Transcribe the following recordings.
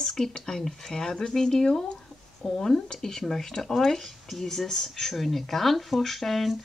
Es gibt ein Färbevideo und ich möchte euch dieses schöne Garn vorstellen,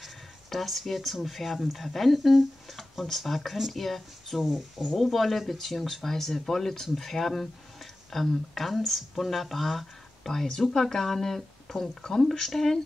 das wir zum Färben verwenden. Und zwar könnt ihr so Rohwolle bzw. Wolle zum Färben ähm, ganz wunderbar bei supergarne.com bestellen.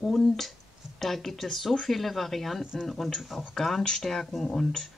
Und da gibt es so viele Varianten und auch Garnstärken und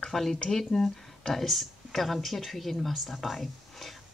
Qualitäten. Da ist garantiert für jeden was dabei.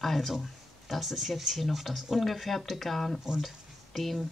Also, das ist jetzt hier noch das ungefärbte Garn und dem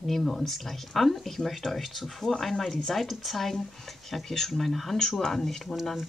nehmen wir uns gleich an. Ich möchte euch zuvor einmal die Seite zeigen. Ich habe hier schon meine Handschuhe an, nicht wundern.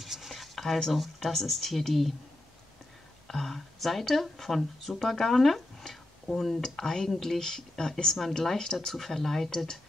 Also das ist hier die äh, Seite von Supergarne und eigentlich äh, ist man gleich dazu verleitet,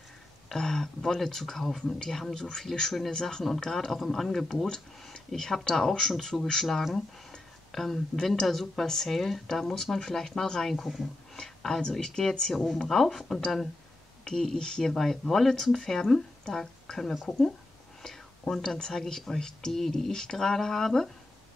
äh, Wolle zu kaufen. Die haben so viele schöne Sachen und gerade auch im Angebot. Ich habe da auch schon zugeschlagen. Ähm, Winter Super Sale, da muss man vielleicht mal reingucken. Also ich gehe jetzt hier oben rauf und dann gehe ich hier bei Wolle zum Färben. Da können wir gucken. Und dann zeige ich euch die, die ich gerade habe.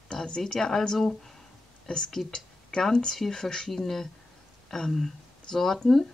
Da seht ihr also, es gibt ganz viel verschiedene ähm, Sorten.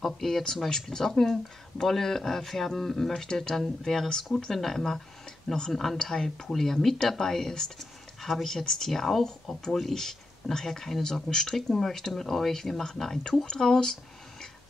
Ob ihr jetzt zum Beispiel Sockenwolle äh, färben möchtet, dann wäre es gut, wenn da immer noch ein Anteil Polyamid dabei ist. Habe ich jetzt hier auch, obwohl ich nachher keine Socken stricken möchte mit euch. Wir machen da ein Tuch draus.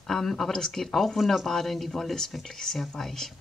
Ähm, aber das geht auch wunderbar, denn die Wolle ist wirklich sehr weich.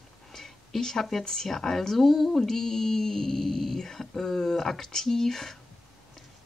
Ich habe jetzt hier also die äh, Aktiv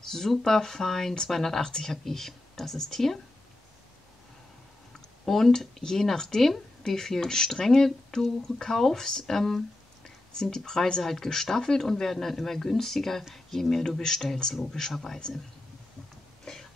super fein 280 habe ich. Das ist hier. Und je nachdem, wie viel Stränge du kaufst, ähm, sind die Preise halt gestaffelt und werden dann immer günstiger, je mehr du bestellst, logischerweise.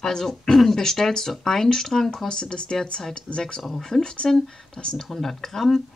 Also bestellst du einen Strang, kostet es derzeit 6,15 Euro. Das sind 100 Gramm.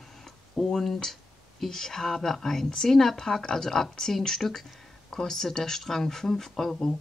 Und ich habe ein 10er Pack, also ab 10 Stück kostet der Strang 5,23 Euro.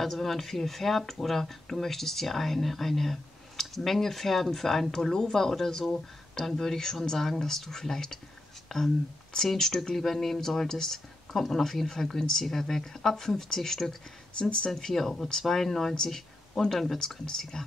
Also wenn man viel färbt oder du möchtest dir eine, eine Menge färben für einen Pullover oder so, dann würde ich schon sagen, dass du vielleicht ähm, 10 Stück lieber nehmen solltest. Kommt man auf jeden Fall günstiger weg. Ab 50 Stück sind es dann 4,92 Euro und dann wird es günstiger.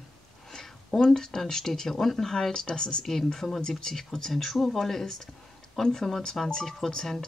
Und dann steht hier unten halt, dass es eben 75% Schurwolle ist und 25%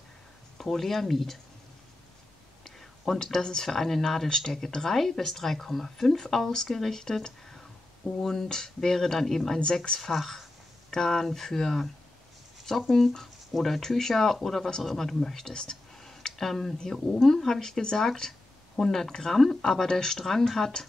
Polyamid. Und das ist für eine Nadelstärke 3 bis 3,5 ausgerichtet und wäre dann eben ein sechsfach Garn für Socken oder Tücher oder was auch immer du möchtest. Ähm, hier oben habe ich gesagt, 100 Gramm, aber der Strang hat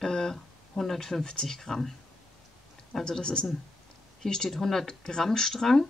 äh, 150 Gramm. Also das ist ein, hier steht 100 Gramm Strang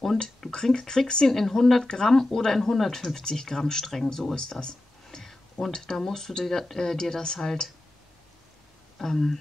und du krieg, kriegst ihn in 100 Gramm oder in 150 Gramm Strängen, so ist das. Und da musst du dir, äh, dir das halt ähm,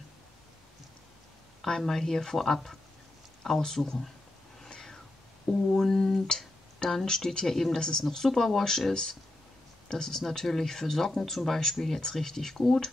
einmal hier vorab aussuchen. Und dann steht hier eben, dass es noch Superwash ist. Das ist natürlich für Socken zum Beispiel jetzt richtig gut.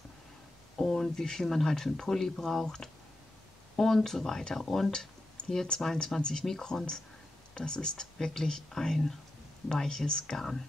Und wie viel man halt für einen Pulli braucht. Und so weiter. Und hier 22 Mikrons. Das ist wirklich ein weiches Garn.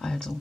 Also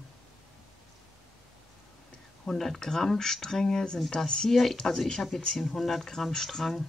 100 Gramm Stränge sind das hier. Also ich habe jetzt hier einen 100 Gramm Strang.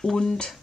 Und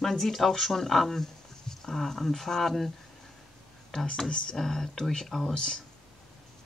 man sieht auch schon am, äh, am Faden, das ist äh, durchaus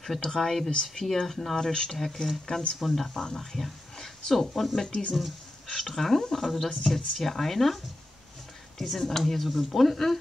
für drei bis vier Nadelstärke ganz wunderbar nachher. So, und mit diesem Strang, also das ist jetzt hier einer, die sind dann hier so gebunden,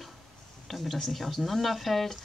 damit das nicht auseinanderfällt.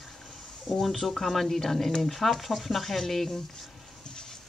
Und so kann man die dann in den Farbtopf nachher legen.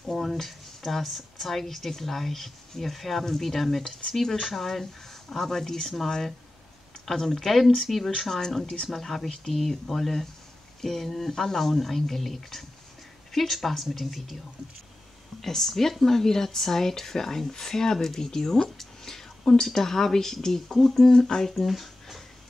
Und das zeige ich dir gleich. Wir färben wieder mit Zwiebelschalen, aber diesmal also mit gelben Zwiebelschalen und diesmal habe ich die Wolle in Alaun eingelegt. Viel Spaß mit dem Video. Es wird mal wieder Zeit für ein Färbevideo und da habe ich die guten alten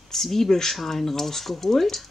Zwiebelschalen rausgeholt.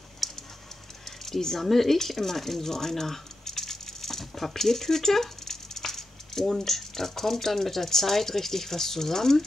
Die sammle ich immer in so einer Papiertüte und da kommt dann mit der Zeit richtig was zusammen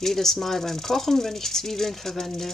jedes Mal beim Kochen, wenn ich Zwiebeln verwende.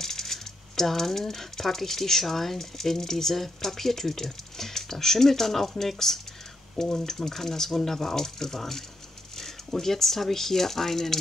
dann packe ich die Schalen in diese Papiertüte. Da schimmelt dann auch nichts und man kann das wunderbar aufbewahren. Und jetzt habe ich hier einen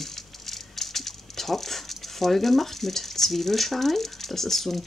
Topf voll gemacht mit Zwiebelschalen. Das ist so ein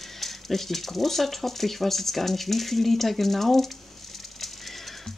richtig großer Topf. Ich weiß jetzt gar nicht, wie viel Liter genau.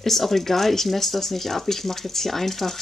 Ist auch egal, ich messe das nicht ab. Ich mache jetzt hier einfach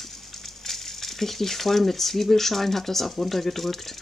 richtig voll mit Zwiebelschalen, habe das auch runtergedrückt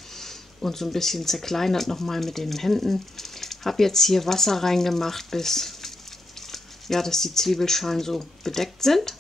und so ein bisschen zerkleinert nochmal mit den Händen. Habe jetzt hier Wasser reingemacht, bis ja, dass die Zwiebelschalen so bedeckt sind.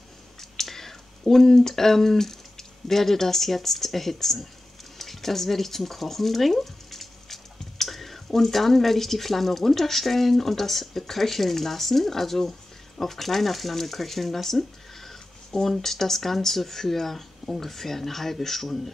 Und ähm, werde das jetzt erhitzen. Das werde ich zum Kochen bringen. Und dann werde ich die Flamme runterstellen und das köcheln lassen, also auf kleiner Flamme köcheln lassen. Und das Ganze für ungefähr eine halbe Stunde.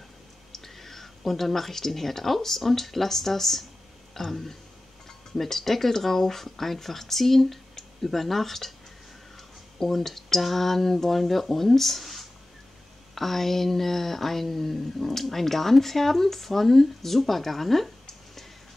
Und dann mache ich den Herd aus und lasse das ähm, mit Deckel drauf einfach ziehen über Nacht. Und dann wollen wir uns eine, ein, ein Garn färben von Supergarne.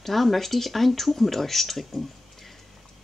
Da möchte ich ein Tuch mit euch stricken.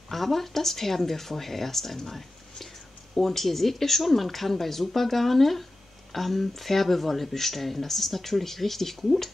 Aber das färben wir vorher erst einmal. Und hier seht ihr schon, man kann bei Supergarne ähm, Färbewolle bestellen. Das ist natürlich richtig gut.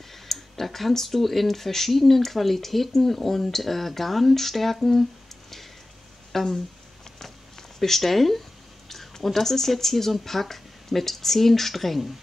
Da kannst du in verschiedenen Qualitäten und äh, Garnstärken ähm, bestellen. Und das ist jetzt hier so ein Pack mit 10 Strängen.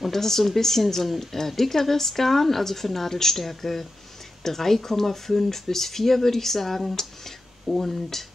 Und das ist so ein bisschen so ein äh, dickeres Garn, also für Nadelstärke 3,5 bis 4 würde ich sagen. Und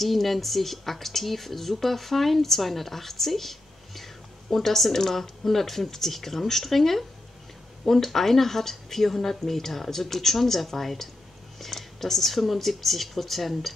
die nennt sich Aktiv Superfein 280. Und das sind immer 150 Gramm Stränge. Und eine hat 400 Meter, also geht schon sehr weit. Das ist 75 Prozent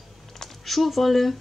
Schurwolle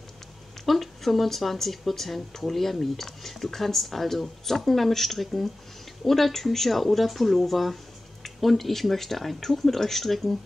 und 25 Prozent Polyamid. Du kannst also Socken damit stricken oder Tücher oder Pullover. Und ich möchte ein Tuch mit euch stricken.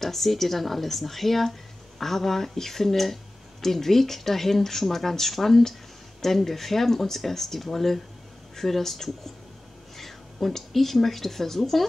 Das seht ihr dann alles nachher. Aber ich finde den Weg dahin schon mal ganz spannend, denn wir färben uns erst die Wolle für das Tuch. Und ich möchte versuchen,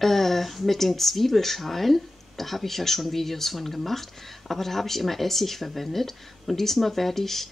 äh, mit den Zwiebelschalen, da habe ich ja schon Videos von gemacht, aber da habe ich immer Essig verwendet. Und diesmal werde ich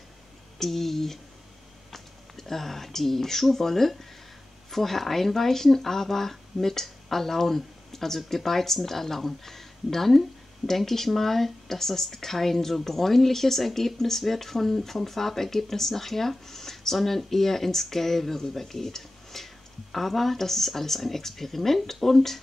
die, äh, die Schuhwolle vorher einweichen, aber mit Alaun, also gebeizt mit Alaun. Dann denke ich mal, dass das kein so bräunliches Ergebnis wird von, vom Farbergebnis nachher, sondern eher ins Gelbe rübergeht. Aber das ist alles ein Experiment und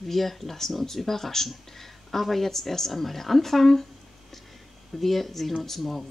wir lassen uns überraschen. Aber jetzt erst einmal der Anfang. Wir sehen uns morgen.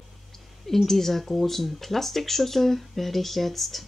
In dieser großen Plastikschüssel werde ich jetzt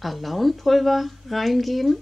Alaunpulver reingeben.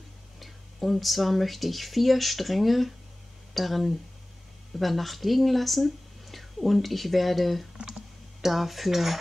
Und zwar möchte ich vier Stränge darin über Nacht liegen lassen und ich werde dafür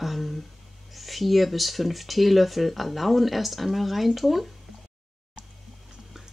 ähm, vier bis fünf Teelöffel Alaun erst einmal reintun.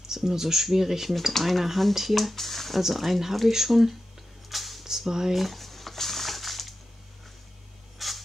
Ist immer so schwierig mit einer Hand hier. Also einen habe ich schon. Zwei,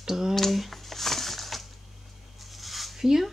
drei, vier.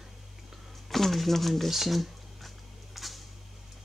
Mache ich noch ein bisschen.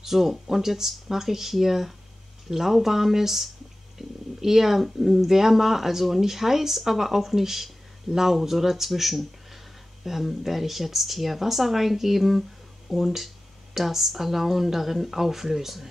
So, und jetzt mache ich hier lauwarmes, eher wärmer, also nicht heiß, aber auch nicht lau, so dazwischen. Ähm, werde ich jetzt hier Wasser reingeben und das Alaun darin auflösen.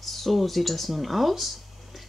So sieht das nun aus.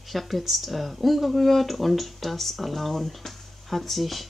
Ich habe jetzt äh, umgerührt und das Alaun hat sich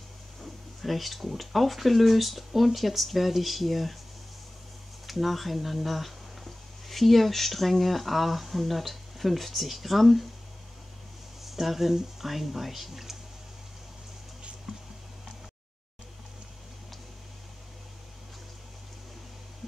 recht gut aufgelöst und jetzt werde ich hier nacheinander vier Stränge A 150 Gramm darin einweichen.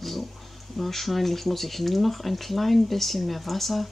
So, wahrscheinlich muss ich noch ein klein bisschen mehr Wasser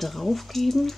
drauf geben.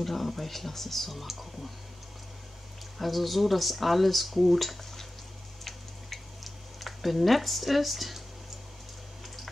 Oder aber ich lasse es so mal gucken. Also so, dass alles gut benetzt ist.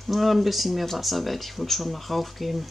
Nur ein bisschen mehr Wasser werde ich wohl schon noch raufgeben.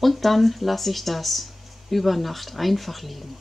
Und dann lasse ich das über Nacht einfach liegen.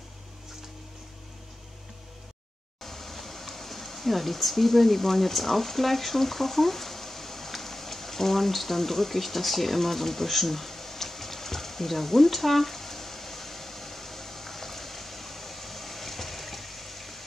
Ja, die Zwiebeln, die wollen jetzt auch gleich schon kochen. Und dann drücke ich das hier immer so ein bisschen wieder runter.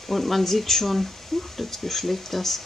Und man sieht schon, jetzt geschlägt das,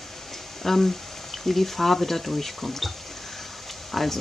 ähm, wie die Farbe da durchkommt. Also,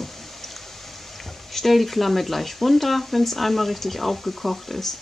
ich stelle die Flamme gleich runter, wenn es einmal richtig aufgekocht ist.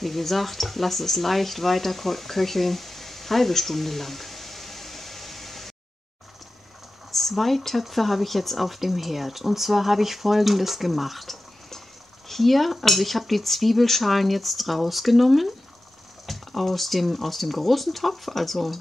Wie gesagt, lasse es leicht weiter köcheln, halbe Stunde lang. Zwei Töpfe habe ich jetzt auf dem Herd. Und zwar habe ich folgendes gemacht. Hier, also ich habe die Zwiebelschalen jetzt rausgenommen aus dem, aus dem großen Topf. Also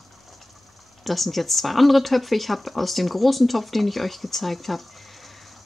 das sind jetzt zwei andere Töpfe. Ich habe aus dem großen Topf, den ich euch gezeigt habe,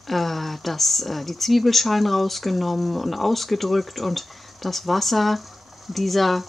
äh, äh, die Zwiebelschalen rausgenommen und ausgedrückt und das Wasser dieser,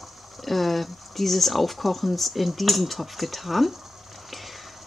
äh, dieses Aufkochens in diesen Topf getan.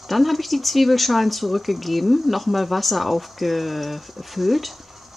Dann habe ich die Zwiebelschalen zurückgegeben, nochmal Wasser aufgefüllt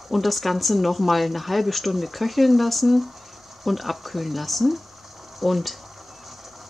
und das Ganze nochmal eine halbe Stunde köcheln lassen und abkühlen lassen. Und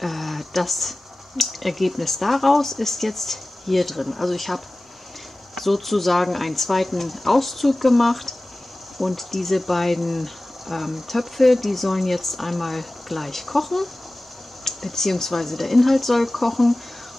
äh, das Ergebnis daraus ist jetzt hier drin. Also ich habe sozusagen einen zweiten Auszug gemacht und diese beiden ähm, Töpfe, die sollen jetzt einmal gleich kochen, beziehungsweise der Inhalt soll kochen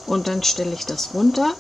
und dann stelle ich das runter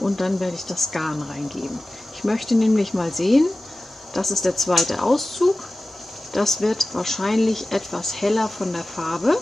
und dann werde ich das Garn reingeben. Ich möchte nämlich mal sehen, das ist der zweite Auszug. Das wird wahrscheinlich etwas heller von der Farbe.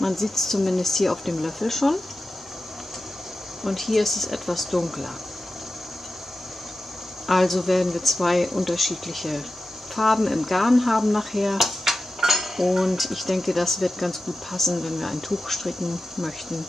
Man sieht es zumindest hier auf dem Löffel schon. Und hier ist es etwas dunkler. Also werden wir zwei unterschiedliche Farben im Garn haben nachher. Und ich denke, das wird ganz gut passen, wenn wir ein Tuch stricken möchten.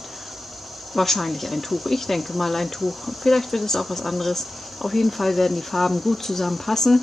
Wahrscheinlich ein Tuch. Ich denke mal ein Tuch. Vielleicht wird es auch was anderes. Auf jeden Fall werden die Farben gut zusammenpassen.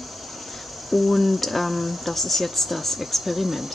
Und ähm, das ist jetzt das Experiment.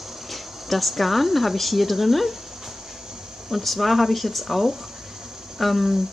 Das Garn habe ich hier drinnen. Und zwar habe ich jetzt auch ähm,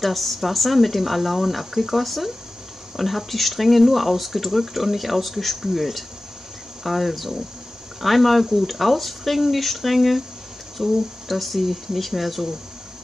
das Wasser mit dem Alaun abgegossen und habe die Stränge nur ausgedrückt und nicht ausgespült. Also einmal gut ausbringen die Stränge, so dass sie nicht mehr so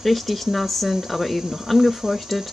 richtig nass sind, aber eben noch angefeuchtet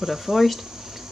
oder feucht.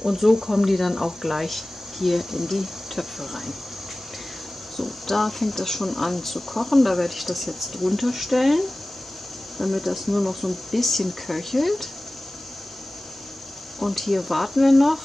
Und so kommen die dann auch gleich hier in die Töpfe rein. So, da fängt das schon an zu kochen. Da werde ich das jetzt drunter stellen, damit das nur noch so ein bisschen köchelt. Und hier warten wir noch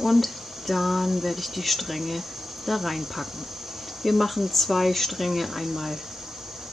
und dann werde ich die Stränge da reinpacken. Wir machen zwei Stränge einmal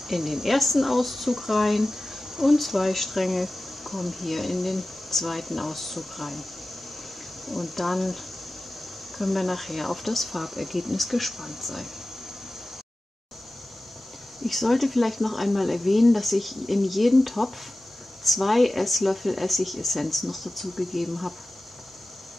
in den ersten Auszug rein und zwei Stränge kommen hier in den zweiten Auszug rein. Und dann können wir nachher auf das Farbergebnis gespannt sein. Ich sollte vielleicht noch einmal erwähnen, dass ich in jeden Topf zwei Esslöffel Essigessenz noch dazu gegeben habe.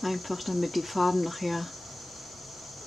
Einfach damit die Farben nachher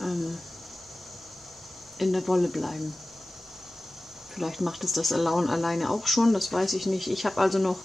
ähm, in der Wolle bleiben. Vielleicht macht es das Alaun alleine auch schon, das weiß ich nicht. Ich habe also noch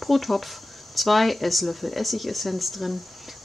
pro Topf zwei Esslöffel Essigessenz drin.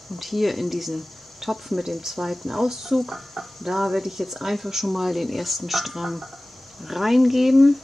Und hier in diesen Topf mit dem zweiten Auszug, da werde ich jetzt einfach schon mal den ersten Strang reingeben.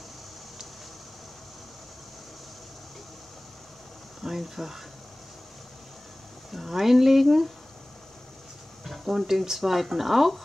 Einfach reinlegen und den zweiten auch.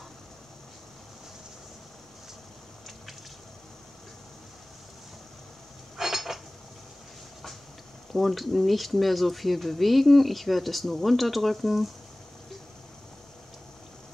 Und nicht mehr so viel bewegen. Ich werde es nur runterdrücken,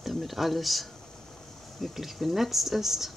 damit alles wirklich benetzt ist.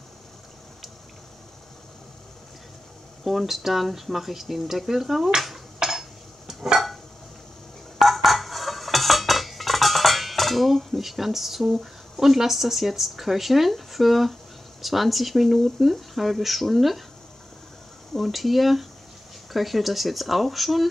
Und dann mache ich den Deckel drauf. So, nicht ganz zu. Und lasse das jetzt köcheln für 20 Minuten, halbe Stunde. Und hier köchelt das jetzt auch schon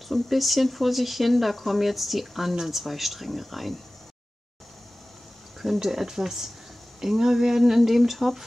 so ein bisschen vor sich hin. Da kommen jetzt die anderen zwei Stränge rein. Könnte etwas enger werden in dem Topf.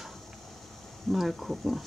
Mal gucken.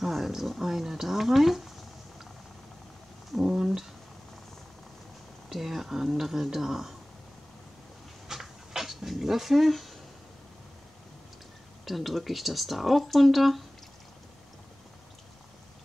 Also einer da rein und der andere da einen Löffel. Dann drücke ich das da auch runter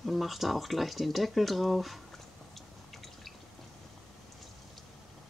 und mache da auch gleich den Deckel drauf.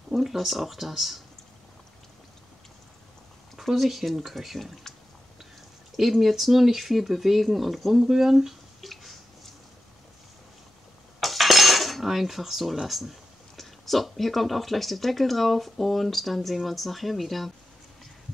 Und lass auch das vor sich hin köcheln. Eben jetzt nur nicht viel bewegen und rumrühren. Einfach so lassen. So, hier kommt auch gleich der Deckel drauf und dann sehen wir uns nachher wieder.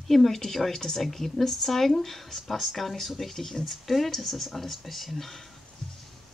Hier möchte ich euch das Ergebnis zeigen. Es passt gar nicht so richtig ins Bild. Es ist alles ein bisschen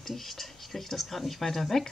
dicht. Ich kriege das gerade nicht weiter weg.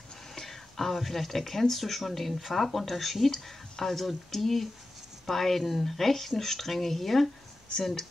Aber vielleicht erkennst du schon den Farbunterschied. Also die beiden rechten Stränge hier sind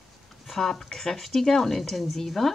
farbkräftiger und intensiver.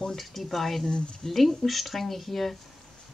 Und die beiden linken Stränge hier,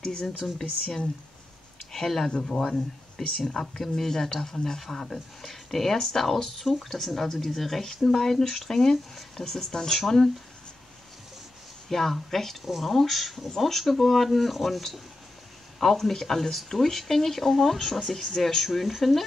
die sind so ein bisschen heller geworden, bisschen abgemilderter von der Farbe. Der erste Auszug, das sind also diese rechten beiden Stränge, das ist dann schon ja, recht orange, orange geworden und auch nicht alles durchgängig orange, was ich sehr schön finde.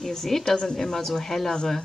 Ihr seht, da sind immer so hellere,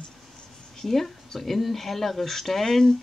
hier, so innen hellere Stellen.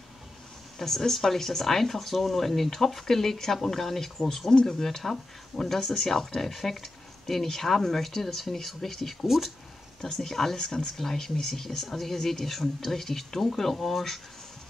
Das ist, weil ich das einfach so nur in den Topf gelegt habe und gar nicht groß rumgerührt habe. Und das ist ja auch der Effekt, den ich haben möchte. Das finde ich so richtig gut, dass nicht alles ganz gleichmäßig ist. Also hier seht ihr schon richtig dunkelorange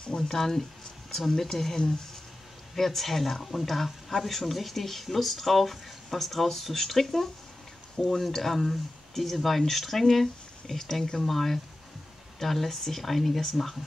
und dann zur Mitte hin wird es heller. Und da habe ich schon richtig Lust drauf, was draus zu stricken. Und ähm, diese beiden Stränge, ich denke mal, da lässt sich einiges machen.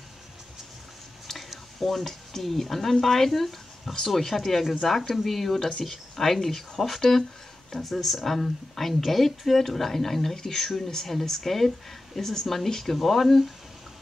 Und die anderen beiden, ach so, ich hatte ja gesagt im Video, dass ich eigentlich hoffte, dass es ähm, ein Gelb wird oder ein, ein richtig schönes helles Gelb. Ist es mal nicht geworden.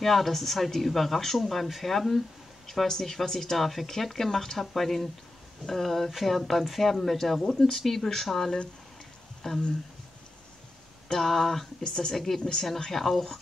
Ja, das ist halt die Überraschung beim Färben. Ich weiß nicht, was ich da verkehrt gemacht habe bei den, äh, Färb, beim Färben mit der roten Zwiebelschale. Ähm, da ist das Ergebnis ja nachher auch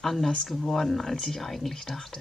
anders geworden, als ich eigentlich dachte.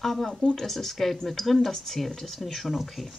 Aber gut, es ist Gelb mit drin, das zählt, das finde ich schon okay.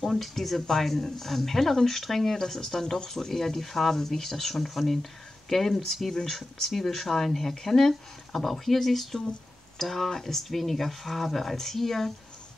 Und diese beiden ähm, helleren Stränge, das ist dann doch so eher die Farbe, wie ich das schon von den gelben Zwiebeln, Zwiebelschalen her kenne. Aber auch hier siehst du, da ist weniger Farbe als hier.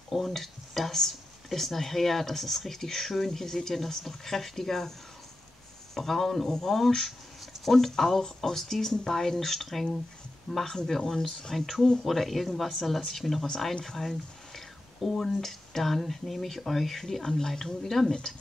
Und das ist nachher, das ist richtig schön. Hier seht ihr das noch kräftiger braun-orange. Und auch aus diesen beiden Strängen machen wir uns ein Tuch oder irgendwas, da lasse ich mir noch was einfallen. Und dann nehme ich euch für die Anleitung wieder mit.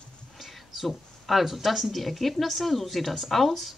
So, also das sind die Ergebnisse, so sieht das aus.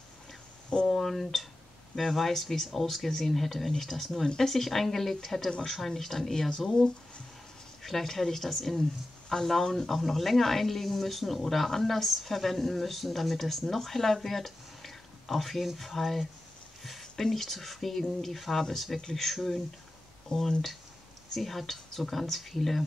Und wer weiß, wie es ausgesehen hätte, wenn ich das nur in Essig eingelegt hätte. Wahrscheinlich dann eher so. Vielleicht hätte ich das in Alaun auch noch länger einlegen müssen oder anders verwenden müssen, damit es noch heller wird. Auf jeden Fall bin ich zufrieden. Die Farbe ist wirklich schön und sie hat so ganz viele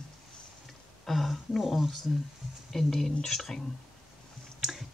äh, Nuancen in den Strängen.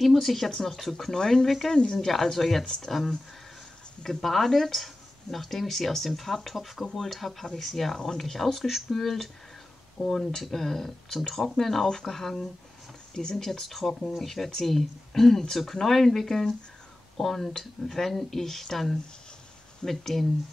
Die muss ich jetzt noch zu Knäulen wickeln. Die sind ja also jetzt ähm, gebadet. Nachdem ich sie aus dem Farbtopf geholt habe, habe ich sie ja ordentlich ausgespült und äh, zum Trocknen aufgehangen. Die sind jetzt trocken. Ich werde sie zu Knäulen wickeln und wenn ich dann mit, den,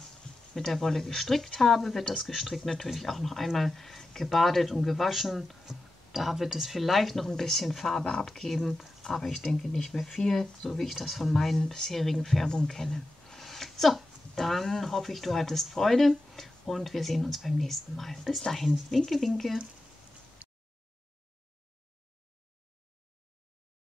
mit der Wolle gestrickt habe, wird das Gestrick natürlich auch noch einmal gebadet und gewaschen. Da wird es vielleicht noch ein bisschen Farbe abgeben, aber ich denke nicht mehr viel, so wie ich das von meinen bisherigen Färbungen kenne. So, dann hoffe ich, du hattest Freude und wir sehen uns beim nächsten Mal. Bis dahin, winke, winke.